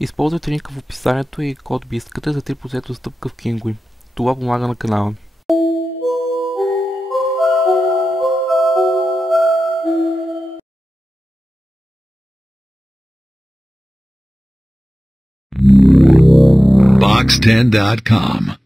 Използвайте линка в описанието и код биската за 3% стъпка в Kinguin. Това помага на канала. Box10.com.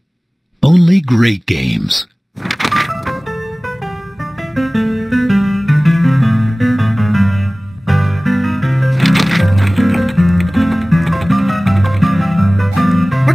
Only great games.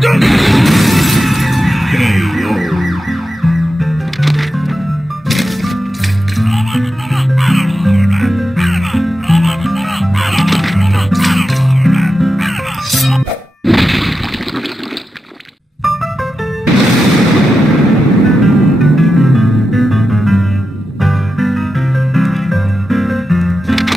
Hadouken!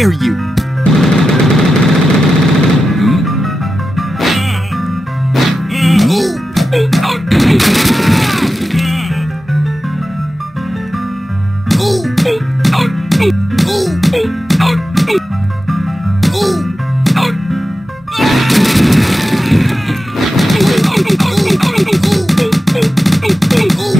Dare you?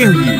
dare you?